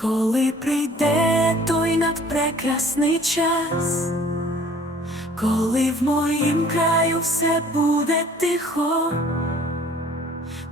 коли прийде той надпрекрасний час, коли в моїм краю все буде тихо,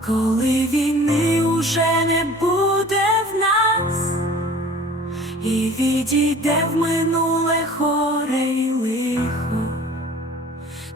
коли війни уже не буде в нас, і відійде в минуле горе і лихо.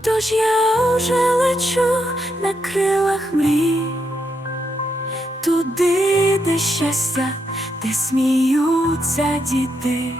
Тож я уже лечу на крилах мрій, туди, де щастя, де сміються діти,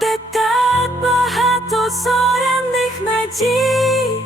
де так багато зоряних надій,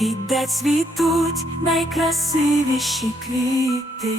і де цвітуть найкрасивіші квіти.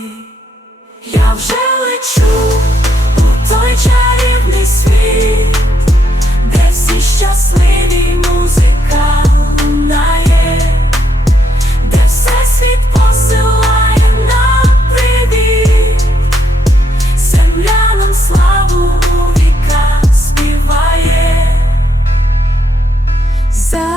Я вже лечу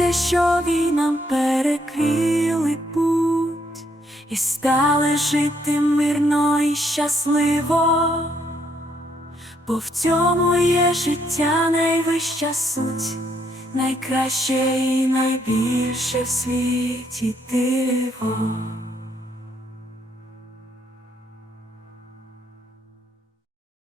те, що війнам перекрили путь, і стали жити мирно і щасливо. Бо в цьому є життя найвища суть, найкраще і найбільше в світі диво.